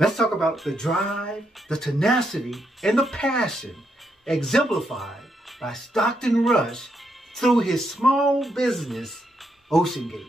Let's talk about the drive, the tenacity, and the passion exemplified by Stockton Rush through his small business, OceanGate.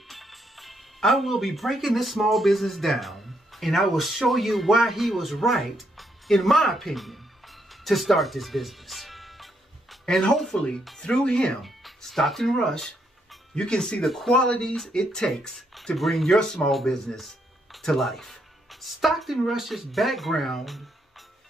I will be breaking this small business down and I will show you why he was right, in my opinion, to start this business. And hopefully, through him, Stockton Rush, you can see the qualities it takes to bring your small business to life. Stockton Rush's background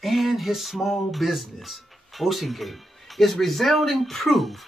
and his small business, OceanGate, is resounding proof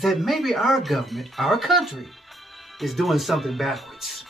that maybe our government, our country, is doing something backwards.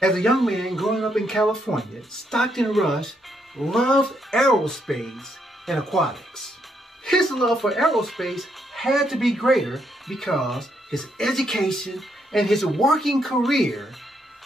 As a young man growing up in California, Stockton Rush loved aerospace and aquatics. His love for aerospace had to be greater because his education and his working career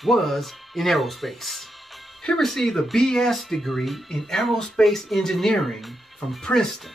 was in aerospace. He received a BS degree in aerospace engineering from Princeton,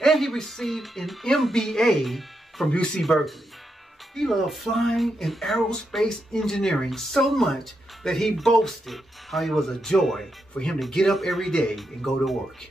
and he received an MBA from UC Berkeley. He loved flying and aerospace engineering so much that he boasted how it was a joy for him to get up every day and go to work.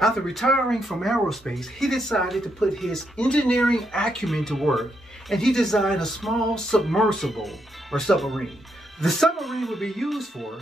After retiring from aerospace, he decided to put his engineering acumen to work and he designed a small submersible or submarine. The submarine would be used for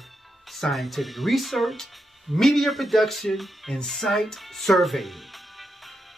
scientific research, media production, and site surveying.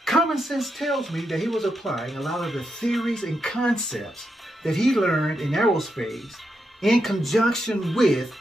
Common sense tells me that he was applying a lot of the theories and concepts that he learned in aerospace in conjunction with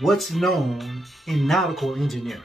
what's known in nautical engineering.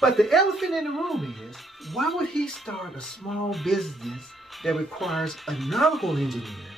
But the elephant in the room is, why would he start a small business that requires a nautical engineer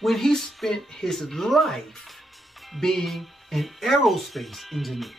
when he spent his life being an aerospace engineer?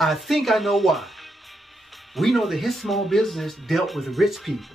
I think I know why. We know that his small business dealt with rich people,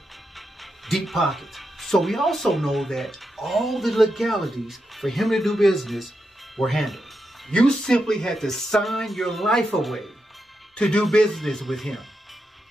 deep pockets. So we also know that all the legalities for him to do business were handled. You simply had to sign your life away to do business with him.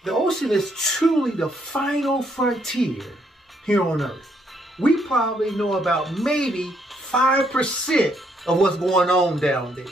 The ocean is truly the final frontier here on earth. We probably know about maybe 5% of what's going on down there.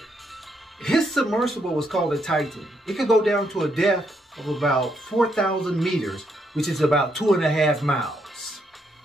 His submersible was called a Titan. It could go down to a depth of about 4,000 meters, which is about two and a half miles.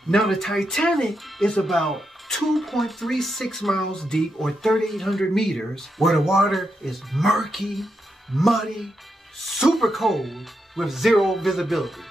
Now the Titanic is about 2.36 miles deep or 3,800 meters, where the water is murky, muddy, super cold with zero visibility.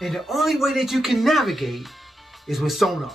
And the only way that you can navigate is with sonar.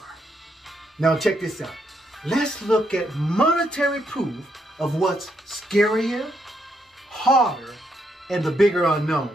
Now check this out. Let's look at monetary proof of what's scarier, harder, and the bigger unknown.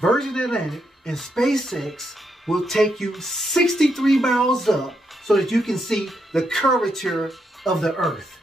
Virgin Atlantic and SpaceX will take you 63 miles up so that you can see the curvature of the earth.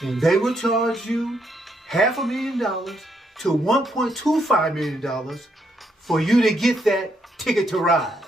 And they will charge you half a million dollars to $1.25 million for you to get that ticket to ride.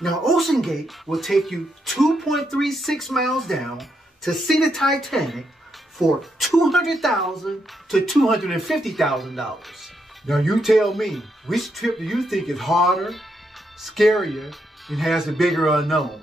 Now, OceanGate will take you 2.36 miles down to see the Titanic for 200,000 to $250,000. Now you tell me, which trip do you think is harder, scarier, and has a bigger unknown?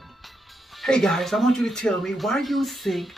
Hey guys, I want you to tell me why you think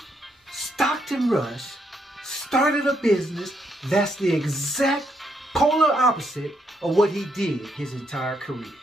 Stockton Rush started a business that's the exact polar opposite of what he did his entire career.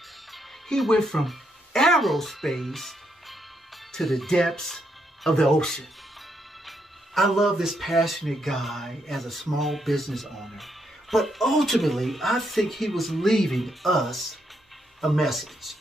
He went from aerospace to the depths of the ocean. I love this passionate guy as a small business owner but ultimately, I think he was leaving us a message.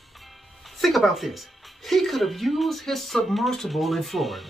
Think about this. He could have used his submersible in Florida,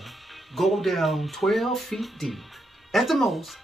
go down 12 feet deep at the most,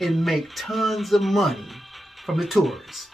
and make tons of money from the tourists.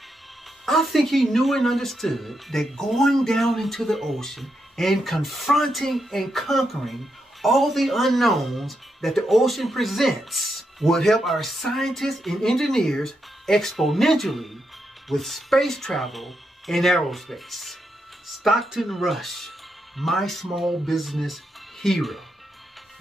I think he knew and understood that going down into the ocean and confronting and conquering all the unknowns that the ocean presents would help our scientists and engineers exponentially with space travel and aerospace. Stockton Rush, my small business hero.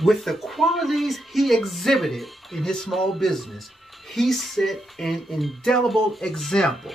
With the qualities he exhibited in his small business, he set an indelible example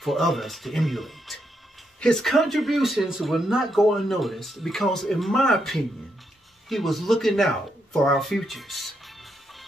for others to emulate. His contributions will not go unnoticed because, in my opinion, he was looking out for our futures.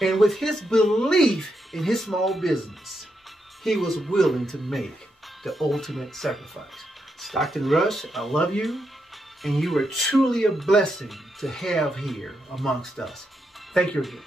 And with his belief in his small business, he was willing to make the ultimate sacrifice. Stockton Rush, I love you, and you are truly a blessing to have here amongst us. Thank you again.